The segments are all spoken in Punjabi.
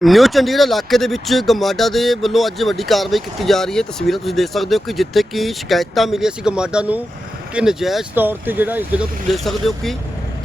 ਨਿਊ ਚੰਡੀਗੜ੍ਹ ਇਲਾਕੇ ਦੇ ਵਿੱਚ ਗਮਾਡਾ ਦੇ ਵੱਲੋਂ ਅੱਜ ਵੱਡੀ ਕਾਰਵਾਈ ਕੀਤੀ ਜਾ ਰਹੀ ਹੈ। ਤਸਵੀਰਾਂ ਤੁਸੀਂ ਦੇਖ ਸਕਦੇ ਹੋ ਕਿ ਜਿੱਥੇ ਕਿ ਸ਼ਿਕਾਇਤਾਂ ਮਿਲੀਆਂ ਸੀ ਗਮਾਡਾ ਨੂੰ ਕਿ ਨਜਾਇਜ਼ ਤੌਰ ਤੇ ਜਿਹੜਾ ਇਸ ਜਗ੍ਹਾ ਤੁਸੀਂ ਦੇਖ ਸਕਦੇ ਹੋ ਕਿ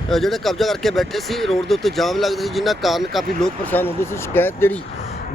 ਅ, ਜਿਹੜਾ ਕਬਜ਼ਾ ਕਰਕੇ ਬੈਠੇ ਸੀ ਰੋਡ ਦੇ ਉੱਤੇ ਜਾਮ ਲੱਗਦੇ ਸੀ ਜਿਨ੍ਹਾਂ ਕਾਰਨ ਕਾਫੀ ਲੋਕ ਪਰੇਸ਼ਾਨ ਹੁੰਦੇ ਸੀ। ਸ਼ਿਕਾਇਤ ਜਿਹੜੀ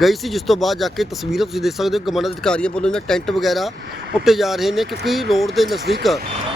ਗਈ ਸੀ ਜਿਸ ਤੋਂ ਬਾਅਦ ਜਾ ਕੇ ਤਸਵੀਰਾਂ ਤੁਸੀਂ ਦੇਖ ਸਕਦੇ ਹੋ ਗਮਾਡਾ ਦੇ ਅਧਿਕਾਰੀਆਂ ਵੱਲੋਂ ਇਹਨਾਂ ਟੈਂਟ ਵਗੈਰਾ ਪੁੱਟੇ ਜਾ ਰਹੇ ਨੇ ਕਿਉਂਕਿ ਰੋਡ ਦੇ ਨਜ਼ਦੀਕ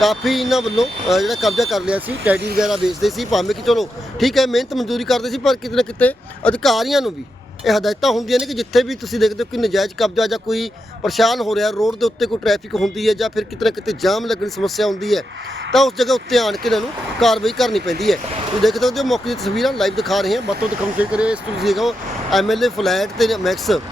ਕਾਫੀ ਇਹਨਾਂ ਵੱਲੋਂ ਅ, ਜਿਹੜਾ ਕਬਜ਼ਾ ਕਰ ਲਿਆ ਸੀ ਟੈਡੀ ਵਗੈਰਾ ਵੇਚਦੇ ਸੀ। ਭਾਵੇਂ ਕਿ ਚਲੋ ਠੀਕ ਹੈ ਮਿਹਨਤ ਮਜ਼ਦੂਰੀ ਕਰਦੇ ਸੀ ਪਰ ਕਿਤੇ ਨਾ ਕਿਤੇ ਅਧਿਕਾਰੀਆਂ ਨੂੰ ਵੀ ਇਹ ਹਦਾਇਤਾਂ ਹੁੰਦੀਆਂ ਨੇ ਕਿ ਜਿੱਥੇ ਵੀ ਤੁਸੀਂ ਦੇਖਦੇ ਹੋ ਕਿ ਨਜਾਇਜ਼ ਕਬਜ਼ਾ ਜਾਂ ਕੋਈ ਪਰੇਸ਼ਾਨ ਹੋ ਰਿਹਾ, ਰੋਡ ਦੇ ਉੱਤੇ ਕੋਈ ਟ੍ਰੈਫਿਕ ਹੁੰਦੀ ਹੈ ਜਾਂ ਫਿਰ ਕਿਤੇ ਨਾ ਕਿਤੇ ਜਾਮ ਲੱਗਣ ਦੀ ਸਮੱਸਿਆ ਹੁੰਦੀ ਹੈ, ਤਾਂ ਉਸ ਜਗ੍ਹਾ ਉੱਤੇ ਆਣ ਕੇ ਇਹਨਾਂ ਨੂੰ ਕਾਰਵਾਈ ਕਰਨੀ ਪੈਂਦੀ ਹੈ। ਤੁਸੀਂ ਦੇਖ ਸਕਦੇ ਹੋ, ਮੌਕੇ ਦੀ ਤਸਵੀਰਾਂ ਲਾਈਵ ਦਿਖਾ ਰਹੇ ਹਾਂ। ਬਾਤੋਂ ਦਿਖਾਉਣ ਸ਼ੇਅਰ ਕਰੇ ਇਸ ਤੋਂ ਤੁਸੀਂ ਦੇਖੋ ਐਮਐਲਏ ਫਲੈਟ ਤੇ ਮੈਕਸ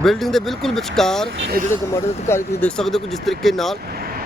ਬਿਲਡਿੰਗ ਦੇ ਬਿਲਕੁਲ ਵਿਚਕਾਰ ਇਹ ਜਿਹੜੇ ਗਮਾਡੇ ਅਧਿਕਾਰੀ ਤੁਸੀਂ ਦੇਖ ਸਕਦੇ ਹੋ ਕਿ ਜਿਸ ਤਰੀਕੇ ਨਾਲ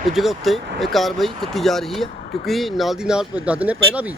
ਇਸ ਜਗ੍ਹਾ ਉੱਤੇ ਇਹ ਕਾਰਵਾਈ ਕੀਤੀ ਜਾ ਰਹੀ ਹੈ, ਕਿਉਂਕਿ ਨਾਲ ਦੀ ਨਾਲ ਦੱਸ ਦਿੰਦੇ ਪਹਿਲਾਂ ਵੀ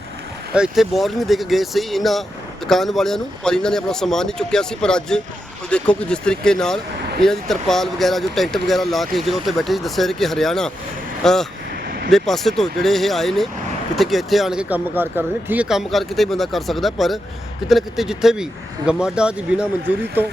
ਇੱਥੇ ਵਾਰਨਿੰਗ ਦੇ ਕੇ ਗਏ ਸੀ। ਇਹਨਾਂ ਦੁਕਾਨ ਵਾਲਿਆਂ ਨੂੰ, ਪਰ ਇਹਨਾਂ ਨੇ ਆਪਣਾ ਸਮਾਨ ਨਹੀਂ ਚੁੱਕਿਆ ਸੀ, ਪਰ ਅੱਜ ਤੁਸੀਂ ਦੇਖੋ ਕਿ ਜਿਸ ਤਰੀਕੇ ਨਾਲ ਇਹਨਾਂ ਦੀ ਤਰਪਾਲ ਵਗੈਰਾ, ਜੋ ਟੈਂਟ ਵਗੈਰਾ ਲਾ ਕੇ ਜਦੋਂ ਉੱਤੇ ਬੈਠੇ ਸੀ, ਦੱਸਿਆ ਰਿਹਾ ਕਿ ਹਰਿਆਣਾ ਦੇ ਪਾਸੇ ਤੋਂ ਜਿਹੜੇ ਇਹ ਆਏ ਨੇ ਕਿਤੇ ਕਿ ਇੱਥੇ ਆਣ ਕੇ ਕੰਮਕਾਰ ਕਰ ਰਹੇ ਨੇ। ਠੀਕ ਹੈ, ਕੰਮਕਾਰ ਕਿਤੇ ਵੀ ਬੰਦਾ ਕਰ ਸਕਦਾ, ਪਰ ਕਿਤੇ ਨਾ ਕਿਤੇ ਜਿੱਥੇ ਵੀ ਗਮਾਡਾ ਦੀ ਬਿਨਾ ਮਨਜ਼ੂਰੀ ਤੋਂ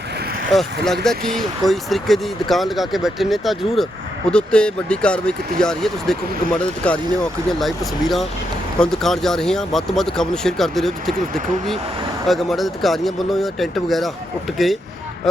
ਲੱਗਦਾ ਕਿ ਕੋਈ ਇਸ ਤਰੀਕੇ ਦੀ ਦੁਕਾਨ ਲਗਾ ਕੇ ਬੈਠੇ ਨੇ, ਤਾਂ ਜ਼ਰੂਰ ਉਹਦੇ ਉੱਤੇ ਵੱਡੀ ਕਾਰਵਾਈ ਕੀਤੀ ਜਾ ਰਹੀ ਹੈ। ਤੁਸੀਂ ਦੇਖੋ ਕਿ ਗਮਾਡਾ ਦੇ ਅਧਿਕਾਰੀ ਨੇ ਮੌਕੇ ਦੀਆਂ ਲਾਈਵ ਤਸਵੀਰਾਂ ਤੁਹਾਨੂੰ ਦਿਖਾਉਣ ਜਾ ਰਹੇ ਹਾਂ। ਵੱਧ ਤੋਂ ਵੱਧ ਖਬਰ ਨੂੰ ਸ਼ੇਅਰ ਕਰਦੇ ਰਹੋ, ਜਿੱਥੇ ਕਿ ਤੁਸੀਂ ਦੇਖੋਗੇ ਅ, ਗਮਾਡਾ ਦੇ ਅਧਿਕਾਰੀਆਂ ਵੱਲੋਂ ਇਹ ਟੈਂਟ ਵਗੈਰਾ ਉੱਟ ਕੇ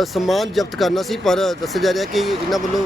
ਸਮਾਨ ਜ਼ਬਤ ਕਰਨਾ ਸੀ ਪਰ ਦੱਸਿਆ ਜਾ ਰਿਹਾ ਕਿ ਇਹਨਾਂ ਵੱਲੋਂ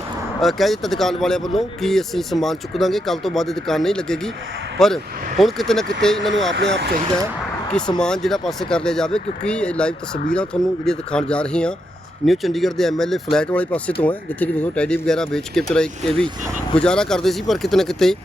ਕਹਿ ਦਿੱਤਾ ਦੁਕਾਨ ਵਾਲਿਆਂ ਵੱਲੋਂ ਕਿ ਅਸੀਂ ਸਮਾਨ ਚੁੱਕ ਦਾਂਗੇ ਕੱਲ ਤੋਂ ਬਾਅਦ ਇਹ ਦੁਕਾਨ ਨਹੀਂ ਲੱਗੇਗੀ। ਪਰ ਹੁਣ ਕਿਤੇ ਨਾ ਕਿਤੇ ਇਹਨਾਂ ਨੂੰ ਆਪਣੇ ਆਪ ਚਾਹੀਦਾ ਹੈ ਕਿ ਸਮਾਨ ਜਿਹੜਾ ਪਾਸੇ ਕਰ ਲਿਆ ਜਾਵੇ ਕਿਉਂਕਿ ਇਹ ਲਾਈਵ ਤਸਵੀਰਾਂ ਤੁਹਾਨੂੰ ਜਿਹੜੀਆਂ ਦਿਖਾਉਣ ਜਾ ਰਹੇ ਹਾਂ। ਨਿਊ ਚੰਡੀਗੜ੍ਹ ਦੇ ਐਮਐਲਏ ਫਲੈਟ ਵਾਲੇ ਪਾਸੇ ਤੋਂ ਹੈ ਜਿੱਥੇ ਕਿ ਦੇਖੋ ਟੈਡੀ ਵਗੈਰਾ ਵੇਚ ਕੇ ਚਲਾਈ ਕੇ ਵੀ ਗੁਜ਼ਾਰਾ ਕਰਦੇ ਸੀ ਪਰ ਕਿਤੇ ਨਾ ਕਿਤੇ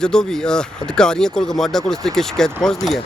ਜਦੋਂ ਵੀ ਅਧਿਕਾਰੀਆਂ ਕੋਲ ਗਮਾਡਾ ਕੋਲ ਇਸ ਤਰੀਕੇ ਸ਼ਿਕਾਇਤ ਪਹੁੰਚਦੀ ਹੈ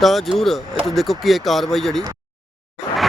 ਤਾਂ ਜਰੂਰ ਇੱਥੇ ਦੇਖੋ ਕੀ ਇਹ ਕਾਰਵਾਈ ਜਿਹੜੀ।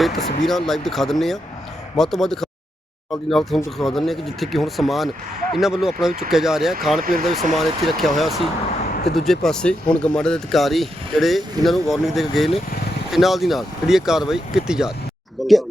ਇਹ ਤਸਵੀਰਾਂ ਲਾਈਵ ਦਿਖਾ ਦਿੰਨੇ ਆ। ਵੱਧ ਤੋਂ ਵੱਧ ਨਾਲ ਦੀ ਨਾਲ ਤੁਹਾਨੂੰ ਦਿਖਾ ਦਿੰਨੇ ਆ ਕਿ ਜਿੱਥੇ ਕਿ ਹੁਣ ਸਮਾਨ ਇਹਨਾਂ ਵੱਲੋਂ ਆਪਣਾ ਵੀ ਚੁੱਕਿਆ ਜਾ ਰਿਹਾ। ਖਾਣ ਪੀਣ ਦਾ ਵੀ ਸਮਾਨ ਇੱਥੇ ਰੱਖਿਆ ਹੋਇਆ ਸੀ। ਤੇ ਦੂਜੇ ਪਾਸੇ ਹੁਣ ਗਮਾਂਡ ਦੇ ਅਧਿਕਾਰੀ ਜਿਹੜੇ ਇਹਨਾਂ ਨੂੰ ਵਾਰਨਿੰਗ ਦੇ ਕੇ ਗਏ ਨੇ ਤੇ ਨਾਲ ਦੀ ਨਾਲ ਜਿਹੜੀ ਇਹ ਕਾਰਵਾਈ ਕੀਤੀ ਜਾ ਰਹੀ ਹੈ।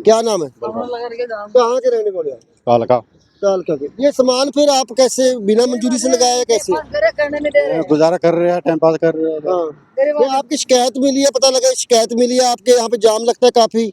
ਕੀ ਨਾਮ ਹੈ? ਕਹਾਂ ਕੇ ਰਹਿਣੇ ਵਾਲੇ ਕਾਲਕਾ। का के ये सामान फिर आप कैसे बिना मंजूरी से लगाया कैसे? करने नहीं दे रहे गुजारा कर रहे हैं टाइम पास कर रहे हैं। हाँ। तेरे तो आपकी शिकायत मिली है पता लगा शिकायत मिली है आपके यहाँ पे जाम लगता है काफ़ी।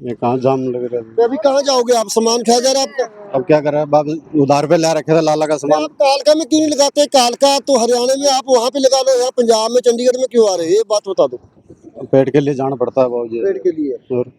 ये कहाँ जाम लग रहे तो अभी कहाँ जाओगे आप? सामान खा जा रहा है आपका? अब क्या कर? रहे हैं बाप उधार पे ला रखे थे लाला का सामान। आप कालका में क्यों नहीं लगाते? कालका तो हरियाणा में आप वहाँ पे लगा लो यहाँ पंजाब में चंडीगढ़ में क्यों आ रहे हैं? ये बात बता दो। पेट के लिए जाना पड़ता है बाबू जी। पेड़ के लिए। और?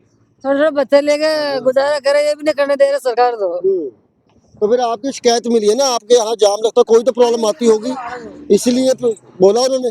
छोटे छोटे बच्चे लेके गुजारा करे ये भी नहीं करने दे रहे सरकार तो हम्म। तो फिर आपकी शिकायत मिली है ना आपके यहाँ जाम लगता है, कोई तो प्रॉब्लम आती होगी इसीलिए तो बोला उन्होंने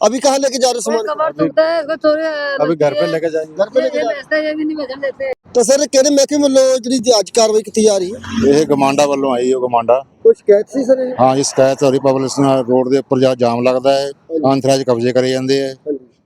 अभी कहाँ लेके जा रहे सामान कबाड़ टूटता है इसको चोरी अभी घर पे लेके जाएंगे घर पे ये लेके जा बेचते हैं, ये भी नहीं बचन देते ਤਾਂ ਸਰ ਕਿਹੜੇ ਮਹਿਕਮੇ ਵੱਲੋਂ ਜਿਹੜੀ ਅੱਜ ਕਾਰਵਾਈ ਕੀਤੀ ਜਾ ਰਹੀ ਹੈ ਇਹ ਗਮਾਂਡਾ ਵੱਲੋਂ ਆਈ ਉਹ ਗਮਾਂਡਾ ਕੋਈ ਸ਼ਿਕਾਇਤ ਸੀ ਸਰ ਇਹ ਹਾਂ ਜੀ ਸ਼ਿਕਾਇਤ ਹੋਰੀ ਪਬਲਿਕ ਨਾਲ ਰੋਡ ਦੇ ਉੱਪਰ ਜਾ ਜਾਮ ਲੱਗਦਾ ਹੈ ਅੰਤਰਾਜ ਕਬਜ਼ੇ ਕਰੇ ਜਾਂਦੇ ਹੈ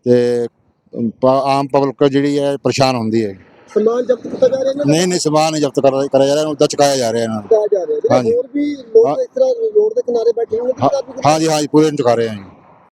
ਤੇ ਅਮ, ਪ- ਆਮ ਪਬਲਿਕ ਜਿਹੜੀ ਹੈ ਪਰੇਸ਼ਾਨ ਹੁੰਦੀ ਹੈ। ਸਮਾਨ ਜ਼ਬਤ ਕੀਤਾ ਜਾ ਰਿਹਾ ਹੈ ਨਾ ਨਹੀਂ ਨਹੀਂ ਸਮਾਨ ਨਹੀਂ ਜ਼ਬਤ ਕਰ- ਕਰਿਆ ਜਾ ਰਿਹਾ ਉਹਦਾ ਚੁਕਾਇਆ ਜਾ ਰਿਹਾ ਇਹਨਾਂ ਨੂੰ ਕਹਾ ਜਾ ਰਿਹਾ। ਹੈ ਹਾਂਜੀ। ਹੋਰ ਵੀ ਲੋਕ ਇਸ ਤਰ੍ਹਾਂ ਰੋਡ ਦੇ ਕਿਨਾਰੇ ਬੈਠੇ ਹੋਣਗੇ ਹਾਂ ਤਾਂ ਵੀ ਹਾਂ ਜੀ ਹਾਂ ਜੀ ਪੂਰੇ ਨੂੰ ਚੁਕਾ ਰਹੇ ਹਾਂ ਜੀ।